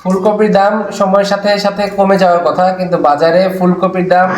ফুলকপির দাম সময়ের সাথে সাথে কমে যাওয়ার কথা, কিন্তু বাজারে ফুলকপির দাম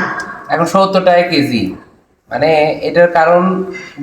এখন সত্তর টাকা কেজি। মানে এটার কারণ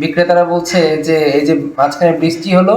বিক্রেতারা বলছে যে, এই যে মাঝখানে বৃষ্টি হলো,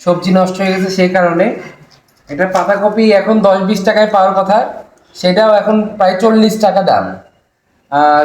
সবজি নষ্ট হয়ে গেছে সেই কারণে। এটা পাতাকপি এখন দশ বিশ টাকায় পাওয়ার কথা, সেটাও এখন প্রায় চল্লিশ টাকা দাম।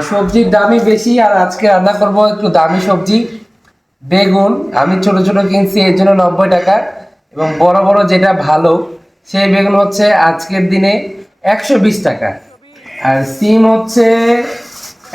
সবজির দামই বেশি, আর আজকে রান্না করব একটু দামি সবজি, বেগুন। আমি ছোট ছোট কিনছি, এর জন্য নব্বই টাকা, এবং বড় বড় যেটা ভালো সেই বেগুন হচ্ছে আজকের দিনে একশো বিশ টাকা। আর সিম হচ্ছে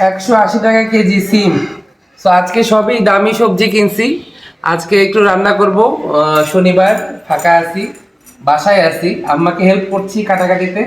একশো আশি টাকা কেজি সিম। তো আজকে সবই দামি সবজি কিনছি। আজকে একটু রান্না করব। শনিবার ফাঁকা আছি, বাসায় আছি। আম্মাকে হেল্প করছি কাটাকাটিতে।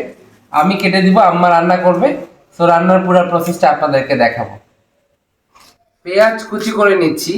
আমি কেটে দিব, আম্মা রান্না করবে। তো রান্নার পুরো প্রসেসটা আপনাদেরকে দেখাবো। পেঁয়াজ কুচি করে নিচ্ছি।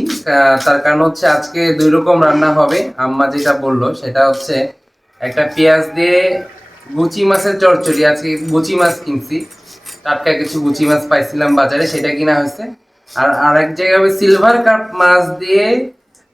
তার কারণ হচ্ছে আজকে দুই রকম রান্না হবে। আম্মা যেটা বলল, সেটা হচ্ছে একটা পেঁয়াজ দিয়ে গুচি মাছের চচ্চড়ি আজকে গুচি মাছ কিনছি। টাটকা কিছু গুচি মাছ পাইছিলাম বাজারে, সেটা কিনা হয়েছে। আর আরেক জায়গায় সিলভার কাপ মাছ দিয়ে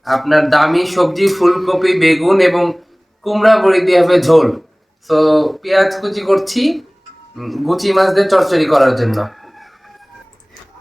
আপনার দামি সবজি, ফুলকপি, বেগুন এবং কুমড়া বড়ি দিয়ে হবে ঝোল। তো পেঁয়াজ কুচি করছি গুচি মাছ দিয়ে চচ্চড়ি করার জন্য।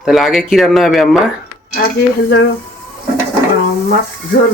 তাহলে আগে কি রান্না হবে আম্মা? আগে হলো মাছ ঝোল।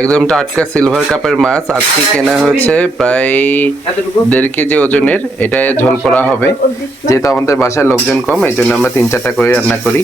একদম টাটকা সিলভার কাপের মাছ। আজকে কেনা হয়েছে প্রায় দেড় কেজি ওজনের। এটা ঝোল করা হবে। যেহেতু আমাদের বাসায় লোকজন কম এই জন্য আমরা তিন চারটা করে রান্না করি।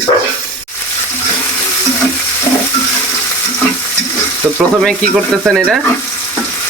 তো প্রথমে কি করতেছেন এরা?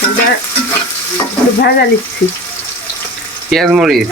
এটা ভাজা নিচ্ছি পেঁয়াজ মরিচ।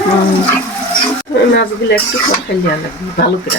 মাছগুলো একটু কষাই দেওয়া লাগবে ভালো করে।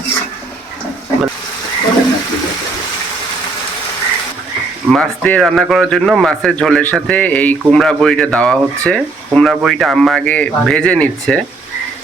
মাছ দিয়ে রান্না করার জন্য মাছের ঝোলের সাথে এই কুমড়া বড়িটা দেওয়া হচ্ছে। কুমড়া বড়িটা আম্মা আগে ভেজে নিচ্ছে।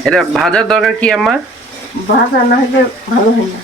এটা ভাজার দরকার কি আম্মা? ভাজা না হলে ভালো হয় না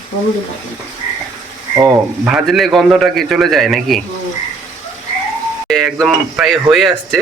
ও ভাজলে গন্ধটা কি চলে যায় নাকি? একদম প্রায় হয়ে আসছে।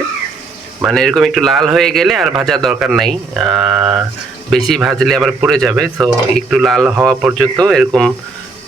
মানে এরকম একটু লাল হয়ে গেলে আর ভাজার দরকার নাই। আহ, বেশি ভাজলে আবার পুড়ে যাবে। তো একটু লাল হওয়া পর্যন্ত এরকম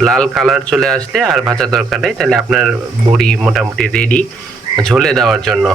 লাল কালার চলে আসলে আর ভাজার দরকার নেই, তাহলে আপনার বড়ি মোটামুটি রেডি ঝোলে দেওয়ার জন্য।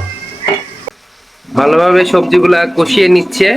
ভালোভাবে সবজিগুলা কষিয়ে নিচ্ছে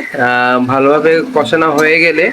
ভালোভাবে কষানো হয়ে গেলে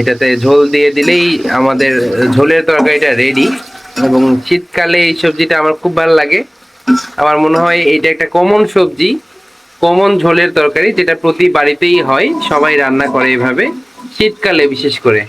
এটাতে ঝোল দিয়ে দিলেই আমাদের ঝোলের তরকারিটা রেডি এবং শীতকালে এই সবজিটা আমার খুব ভালো লাগে। আমার মনে হয় এটা একটা কমন সবজি কমন ঝোলের তরকারি, যেটা প্রতি বাড়িতেই হয়, সবাই রান্না করে এভাবে, শীতকালে বিশেষ করে।